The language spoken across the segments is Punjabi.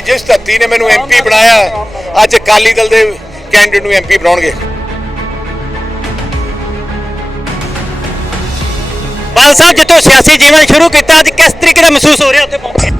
ਕਿ ਜਿਸ ਧਰਤੀ ਨੇ ਮੈਨੂੰ ਐਮਪੀ ਬਣਾਇਆ ਅੱਜ ਅਕਾਲੀ ਦਲ ਦੇ ਕੈਂਡੀਡੇਟ ਨੂੰ ਐਮਪੀ ਬਣਾਉਣਗੇ। ਬਾਲ ਸਾਹਿਬ ਜਿੱਥੋਂ ਸਿਆਸੀ ਜੀਵਨ ਸ਼ੁਰੂ ਕੀਤਾ ਅੱਜ ਕਿਸ ਤਰੀਕੇ ਦਾ ਮਹਿਸੂਸ ਹੋ ਰਿਹਾ ਉੱਥੇ ਪਹੁੰਚੇ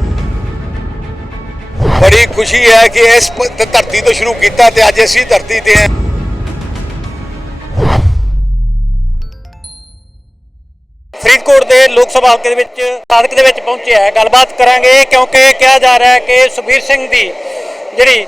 ਬੜੀ ਖੁਸ਼ੀ ਹੈ ਕਿ ਇਸ ਧਰਤੀ ਤੋਂ ਸ਼ੁਰੂ ਕੀਤਾ ਤੇ ਅੱਜ ਅਸੀਂ ਧਰਤੀ ਤੇ ਹਾਂ। ਲੋਕ ਸਭਾ ਹਲਕੇ ਦੇ ਵਿੱਚ ਸਾਧਕ ਦੇ ਵਿੱਚ ਪਹੁੰਚਿਆ ਹੈ। ਗੱਲਬਾਤ ਕਰਾਂਗੇ ਕਿਉਂਕਿ ਕਿਹਾ ਜਾ ਰਿਹਾ ਹੈ ਕਿ ਸੁਖਬੀਰ ਸਿੰਘ ਦੀ ਜਿਹੜੀ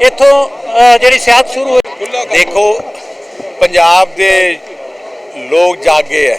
ਇੱਥੋਂ ਜਿਹੜੀ ਸਿਆਸਤ ਸ਼ੁਰੂ ਹੋਈ। ਦੇਖੋ, ਪੰਜਾਬ ਦੇ ਲੋਕ ਜਾਗੇ ਹੈ।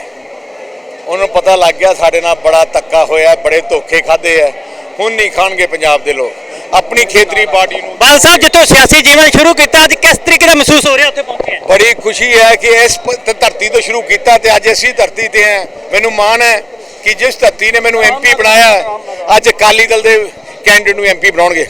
ਉਹਨਾਂ ਨੂੰ ਪਤਾ ਲੱਗ ਗਿਆ ਸਾਡੇ ਨਾਲ ਬੜਾ ਧੱਕਾ ਹੋਇਆ, ਬੜੇ ਧੋਖੇ ਖਾਦੇ ਹੈ। ਹੁਣ ਨਹੀਂ ਖਾਣਗੇ ਪੰਜਾਬ ਦੇ ਲੋਕ। ਆਪਣੀ ਖੇਤਰੀ ਪਾਰਟੀ ਨੂੰ ਬਾਲ ਸਾਹਿਬ ਜਿੱਥੋਂ ਸਿਆਸੀ ਜੀਵਨ ਸ਼ੁਰੂ ਕੀਤਾ ਅੱਜ ਕਿਸ ਤਰੀਕੇ ਦਾ ਮਹਿਸੂਸ ਹੋ ਰਿਹਾ ਉੱਥੇ ਪਹੁੰਚੇ ਬੜੀ ਖੁਸ਼ੀ ਹੈ ਕਿ ਇਸ ਧਰਤੀ ਤੋਂ ਸ਼ੁਰੂ ਕੀਤਾ ਤੇ ਅੱਜ ਅਸੀਂ ਧਰਤੀ ਤੇ ਹਾਂ। ਮੈਨੂੰ ਮਾਣ ਹੈ ਕਿ ਜਿਸ ਧਰਤੀ ਨੇ ਮੈਨੂੰ ਐਮਪੀ ਬਣਾਇਆ ਅੱਜ ਅਕਾਲੀ ਦਲ ਦੇ ਕੈਂਡੀਡੇਟ ਨੂੰ ਐਮਪੀ ਬਣਾਉਣਗੇ।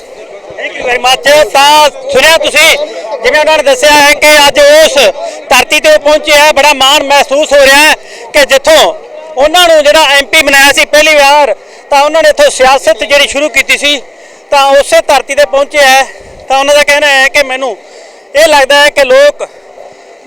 ਥੈਂਕ ਯੂ ਵੈਰੀ ਮੱਚ ਤਾਂ ਸੁਣਿਆ ਤੁਸੀਂ ਜਿਵੇਂ ਉਹਨਾਂ ਨੇ ਦੱਸਿਆ ਹੈ ਕਿ ਅੱਜ ਉਸ ਧਰਤੀ ਤੇ ਪਹੁੰਚੇ ਹੈ ਬੜਾ ਮਾਣ ਮਹਿਸੂਸ ਹੋ ਰਿਹਾ ਹੈ ਕਿ ਜਿੱਥੋਂ ਉਹਨਾਂ ਨੂੰ ਜਿਹੜਾ ਐਮਪੀ ਬਣਾਇਆ ਸੀ ਪਹਿਲੀ ਵਾਰ ਤਾਂ ਉਹਨਾਂ ਨੇ ਇੱਥੋਂ ਸਿਆਸਤ ਜਿਹੜੀ ਸ਼ੁਰੂ ਕੀਤੀ ਸੀ, ਤਾਂ ਉਸੇ ਧਰਤੀ ਤੇ ਪਹੁੰਚਿਆ ਹੈ। ਤਾਂ ਉਹਨਾਂ ਦਾ ਕਹਿਣਾ ਹੈ ਕਿ ਮੈਨੂੰ ਇਹ ਲੱਗਦਾ ਹੈ ਕਿ ਲੋਕ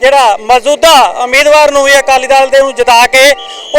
ਜਿਹੜਾ ਮੌਜੂਦਾ ਉਮੀਦਵਾਰ ਨੂੰ ਵੀ ਅਕਾਲੀ ਦਲ ਦੇ ਨੂੰ ਜਿਤਾ ਕੇ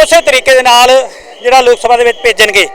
ਉਸੇ ਤਰੀਕੇ ਦੇ ਨਾਲ ਜਿਹੜਾ ਲੋਕ ਸਭਾ ਦੇ ਵਿੱਚ ਭੇਜਣਗੇ।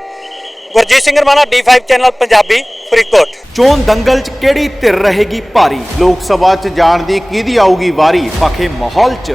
Gurjeet Singh Ramana D5 channel Punjabi, Faridkot. ਚੋਣ ਦੰਗਲ 'ਚ ਕਿਹੜੀ ਧਿਰ ਰਹੇਗੀ ਭਾਰੀ? ਲੋਕ ਸਭਾ 'ਚ ਜਾਣ ਦੀ ਕਿਹਦੀ ਆਊਗੀ ਵਾਰੀ? ਪਖੇ ਮਾਹੌਲ 'ਚ।